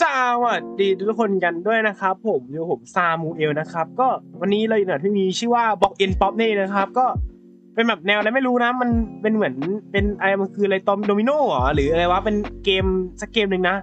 สวัสดีทุกคนกันด้วยนะครับ ผมอยู่ผมซามูเอลนะครับ ก็วันนี้เราอยู่ในที่มีชื่อว่าบอกเอ็นป๊อปนี่นะครับ ก็เป็นแบบแนวอะไรไม่รู้นะ มันเป็นเหมือนเป็นอะไรมันคืออะไรตอมโดมิโนเหรอหรืออะไรวะเป็นเกมสักเกมหนึ่งนะ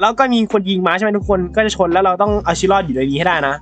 แล้วก็มีคนยิงมาใช่ไหมทุกคนก็จะชนแล้วเราต้องเอาชีวิตรอดอยู่ในนี้ให้ได้นะ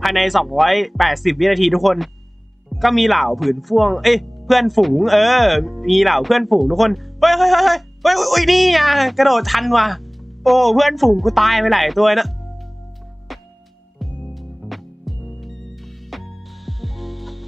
ภายใน 280 วินาทีทุกคน ก็มีเหล่าผืนฟ่วง เอ้ย พื่อนฝูง เออ มีเหล่าเพื่อนฝูงทุกคนเฮ้ยเฮ้ยเฮ้ยเฮ้ยอุ้ยนี่อะกระโดดทันว่ะ โอ้เพื่อนฝูงกูตายไปหลายตัวนะ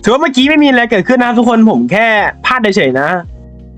ถือว่าเมื่อกี้ไม่มีอะไรเกิดขึ้นนะทุกคนผมแค่พลาดเฉยๆนะ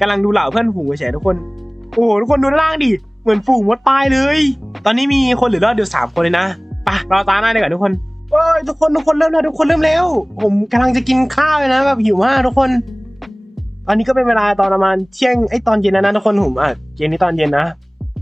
กำลังดูเหล่าเพื่อนฝูงเฉยๆทุกคน โอ้โหทุกคนดูด้านล่างดิเหมือนฝูงมดตายเลย ตอนนี้มีคนเหลือรอดอยู่สามคนเลยนะไปเราตาหน้าเลยก่อนทุกคนเอ้ยทุกคนทุกคนเริ่มแล้วทุกคนเริ่มแล้ว ผมกำลังจะกินข้าวเลยนะแบบหิวมากทุกคน ตอนนี้ก็เป็นเวลาตอนประมาณเที่ยงไอ้ตอนเย็นแล้วนะทุกคนผมอะเกมนี้ตอนเย็นนะ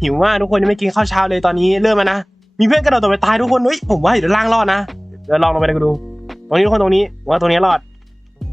หิวมากทุกคนยังไม่กินข้าวเช้าเลยตอนนี้เริ่มแล้วนะมีเพื่อนกระโดดตกไปตายทุกคนเฮ้ยผมว่าอยู่ด้านล่างรอดนะเดี๋ยวลองลงไปดูตรงนี้ทุกคนตรงนี้ว่าตรงนี้รอด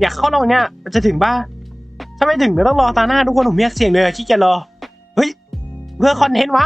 อยากเข้าตรงเนี้ยมันจะถึงป่ะถ้าไม่ถึงเดี๋ยวต้องรอตาหน้าทุกคนผมไม่อยกเสียงเลยขี้เกียจรอเฮ้ยเพื่อคอนเทนต์วะ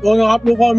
โอเคครับทุกคน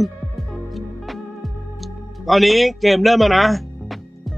ตอนนี้เกมเริ่มแล้วนะ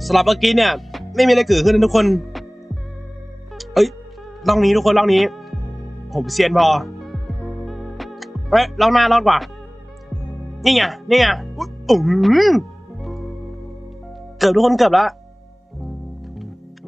สำหรับเมื่อกี้เนี่ย ไม่มีอะไรเกิดขึ้นนะทุกคน เอ้ยล่องนี้ทุกคนล่องนี้ ผมเซียนพอเฮ้ยล่องหน้ารอดกว่า นี่ไงนี่ไงอุ๊ยอืมเกือบทุกคนเกือบแล้ว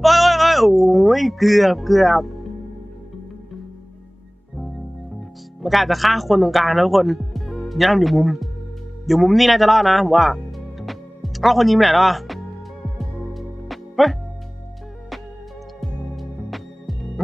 โอ้ยโอ้ยโอ้ยโอ้ยเกือบเกือบมันกอาจจะฆ่าคนตรงกลางนะทุกคนย่ามอยู่มุม อยู่มุมนี่น่าจะรอดนะผมว่า เอาคนยิงไปไหนแล้วอะเฮ้ย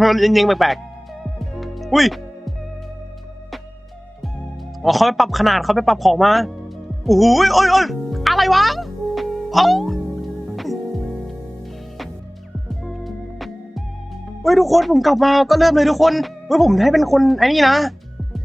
มันยิงๆแปลกๆอุ้ยอ๋อเขาไปปรับขนาดเขาไปปรับของมาโอ้ยโอ้ยโอ้ยอะไรวะโอ้เฮ้ยทุกคนผมกลับมาก็เริ่มเลยทุกคนเฮ้ยผมให้เป็นคนไอ้นี่นะ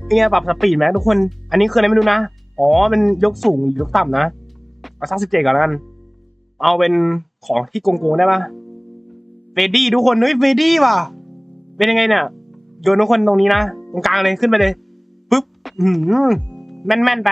เป็นไงปรับสปีดไหมทุกคน อันนี้คืออะไรไม่รู้นะ อ๋อเป็นยกสูงหรือยกต่ำนะ เอาสักสิบเจ็ดก่อนแล้วกัน เอาเป็นของที่โกงๆได้ปะเฟดดี้ทุกคนเฮ้ยเฟดดี้ว่ะ เป็นยังไงเนี่ย โยนทุกคนตรงนี้นะ ตรงกลางเลยขึ้นไปเลยปึ๊บหืมแม่นแม่นๆไป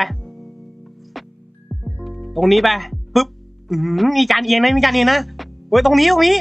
ตรงนี้ไปปึ๊บหืมมีการเอียงนะมีการเอียงนะเฮ้ยตรงนี้ตรงนี้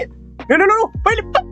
เดี๋ยวดี๋ยวเดี๋ยวไปเลยปึ๊บ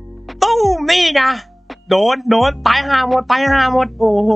ตู้มนี่ไงโดนโดนตายหาหมดตายหาหมด โอ้โห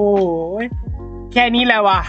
แค่นี้แหละว่ะ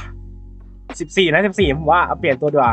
สิบสี่นะสิบสี่ผมว่าเอาเปลี่ยนตัวดีกว่า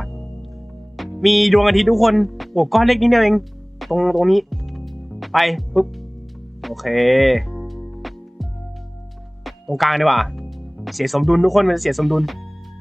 มีดวงอาทิตย์ทุกคนโอ้ก้อนเล็กนิดเดียวเอง ตรงตรงนี้ ไปปึ๊บโอเค ตรงกลางดีกว่า เสียสมดุลทุกคนมันเสียสมดุล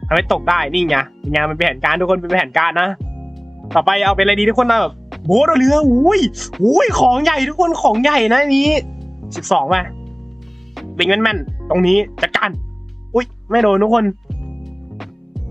ทำให้ตกได้นี่ไงเป็นไงานมันเป็นแผนการทุกคนเป็นแผนการนะต่อไปเอาเป็นอะไรดีทุกคนนะแบบโบสเรืออุ้ยอุ้ยของใหญ่ทุกคนของใหญ่นะนี้สิบสองไปลิงแม่นๆตรงนี้จัดการอุ้ยไม่โดนทุกคน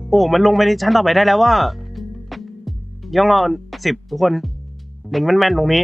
โอ้มันลงไปในชั้นต่อไปได้แล้วว่า ย่องรอสิบทุกคนเลิงแม่นๆตรงนี้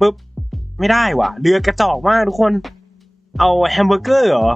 ปุ๊บไม่ได้ว่ะ เรือกระจอกมากทุกคน เอาแฮมเบอร์เกอร์เหรอ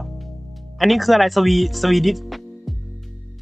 อันนี้คืออะไรสวีสวีดิช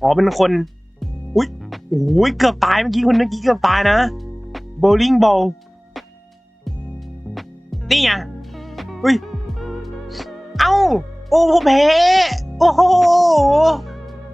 อ๋อเป็นคน อุ้ยโอ้ยเกือบตายเมื่อกี้คนเมื่อกี้เกือบตายนะโบลิ่งบอลนี่ไงอุ้ย เอ้า โอ้ผมแพ้โอ้โห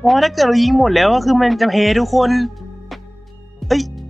อ๋อถ้าเกิดเรายิงหมดแล้วก็คือมันจะแพ้ทุกคน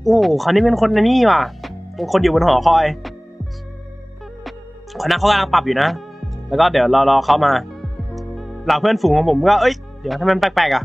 อ้ยโอ้เขาวนี่เป็นคนอันนี่ว่ะเป็นคนอยู่บนหอคอยคนนั้นเขากำลังปรับอยู่นะ แล้วก็เดี๋ยวรอรอเขามาเหล่าเพื่อนฝูงของผมก็ เอ้ย เดี๋ยวทำไมมันแปลกๆอะ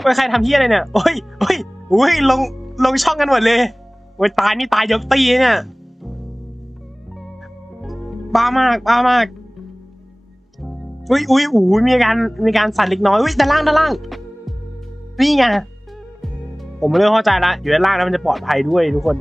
เฮ้ยใครทำที่อะไรเนี่ยโอ้ยโอ้ยอุ้ยลงลงช่องกันหมดเลยโอ้ยตายนี่ตายยกตีเนี่ยบ้ามากบ้ามากอุ้ยอุ้ยอุ้ยมีการมีการสั่นเล็กน้อยอุ้ยด้านล่างด้านล่างนี่ไง ผมเริ่มเข้าใจละอยู่ด้านล่างแล้วมันจะปลอดภัยด้วยทุกคน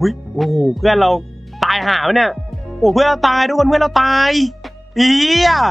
อุ้ยโอ้โหเพื่อนเราตายหาวะเนี่ยโอ้เพื่อนเราตายทุกคนเพื่อนเราตายอีอะ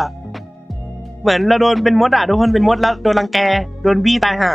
เหมือนเราโดนเป็นมดอะทุกคนเป็นมดแล้วโดนรังแกโดนบี้ตายห่า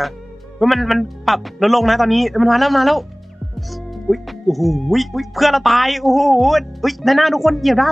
เฮ้ยมันมันปรับลดลงนะตอนนี้มันมาแล้วมาแล้วอุ้ยโอ้โหอุ้ยอุ้ยเพื่อนเราตายโอ้โหอุ้ยด้านหน้าทุกคนเหยียบได้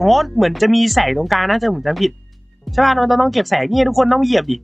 อ๋อเหมือนจะมีแสงตรงกลางนะจะผมจำผิดใช่ป่ะเราต้องเก็บแสงนี่ทุกคนต้องเหยียบดิ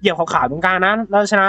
เหยียบขาวๆตรงกลางนะเราชนะ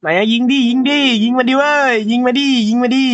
ไหนอะยิงดิยิงดิยิงมาดิเว้ยยิงมาดิยิงมาดิ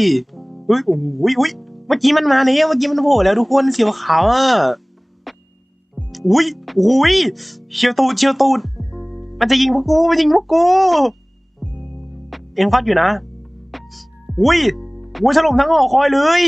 อุ้ยโอ้โหอุ้ยเมื่อกี้มันมาเนี่ยเมื่อกี้มันโผล่แล้วทุกคนเสียวขาวอะอุ้ยอุ้ยเชียวตูดเชียวตูดมันจะยิงพวกกูมันยิงพวกกู เอ็นคอดอยู่นะ อุ้ยอุ้ยถล่มทั้งหอคอยเลย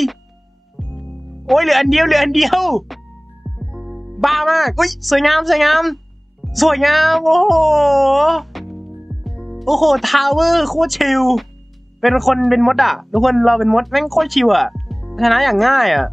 โอ้ยเหลืออันเดียวเหลืออันเดียว บ้ามากอุ้ยสวยงามสวยงาม สวยงาม โอ้โห โอ้โห ทาวเวอร์โคตรชิล เป็นคนเป็นมดอะ ทุกคนเราเป็นมดแม่งโคตรชิลอะ ชนะอย่างง่ายอะ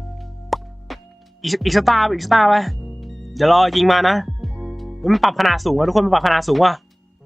อีกอีกสตาร์อีกสตาร์ไป เดี๋ยวรอยิงมานะ มันปรับขนาดสูงอะทุกคนมันปรับขนาดสูงว่ะ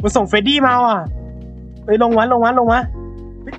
มันส่งเฟรดดี้มาว่ะเฮ้ยลงมาลงมาลงมา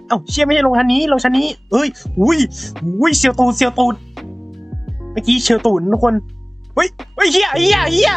เอ้าเชี่ยไม่ใช่ลงชั้นนี้ลงชั้นนี้เอ้ยอุ้ยอุ้ยเสียวตูดเสียวตูดเมื่อกี้เชียวตูดทุกคนเฮ้ยเฮ้ยเฮียเฮียเฮีย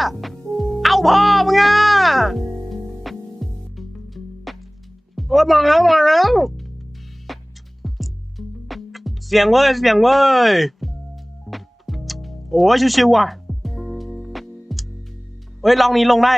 พ่อมึงอะโอ้ยมาแล้วมาแล้ว เสียงเว้ยเสียงเว้ย โอ้ยชิวๆว่ะเฮ้ยลองนี้ลงได้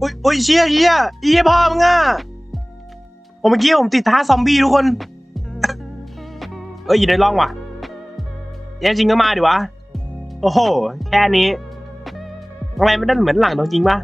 อุ้ยอุ้ยเชี่ยเชี่ยเอี้ยพ่อมึงอะผมเมื่อกี้ผมติดท่าซอมบี้ทุกคน เอ้ยอยู่ในร่องว่ะแย่จริงก็มาดิวะ โอ้โห แค่นี้ ทำไมมันด้านเหมือนหลังตัวจริงปะ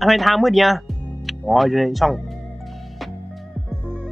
ทำไมทางมืดเนี่ยอ๋ออยู่ในช่อง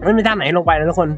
ไม่มีทางไหนลงไปนะทุกคน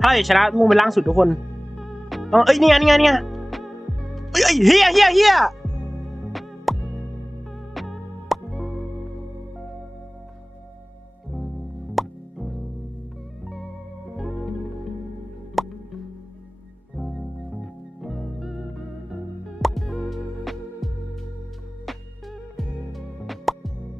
ถ้าอยากชนะมุ่งไปล่างสุดทุกคนต้องเอ้ยนี่ไงนี่ไงนี่ไงเอ้ยเอ้ยเฮียเฮียเฮีย